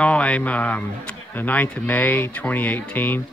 I'm um, the 9th of May 2018.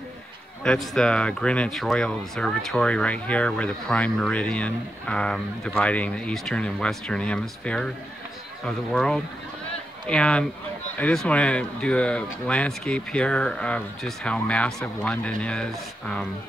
That's the Greenwich Royal Observatory right here where the prime meridian um, dividing the eastern and western hemisphere of the world. And I just want to do a landscape here of just how massive London is. Um,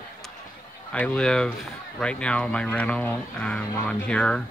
I live right now, my rental uh, while I'm here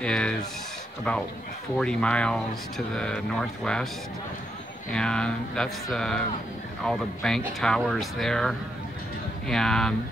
is about 40 miles to the northwest and that's the all the bank towers there. And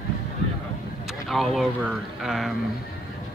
all over um,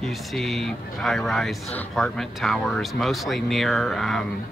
you see high-rise apartment towers mostly near um,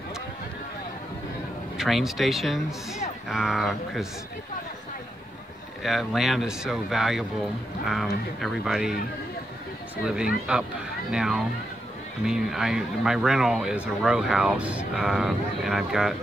train stations because uh, uh, land is so valuable. Um, everybody is living up now. I mean I my rental is a row house uh, and I've got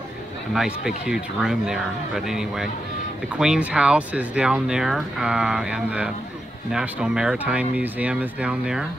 a nice big huge room there. But anyway, the Queen's House is down there uh, and the National Maritime Museum is down there.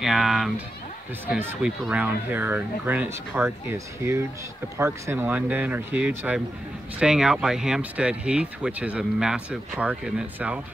And just gonna sweep around here. Greenwich Park is huge. The parks in London are huge. I'm staying out by Hampstead Heath, which is a massive park in itself.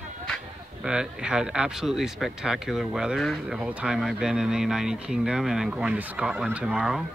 But had absolutely spectacular weather the whole time I've been in the United Kingdom and I'm going to Scotland tomorrow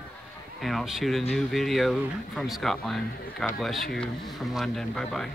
and I'll shoot a new video from Scotland. God bless you from London. Bye-bye.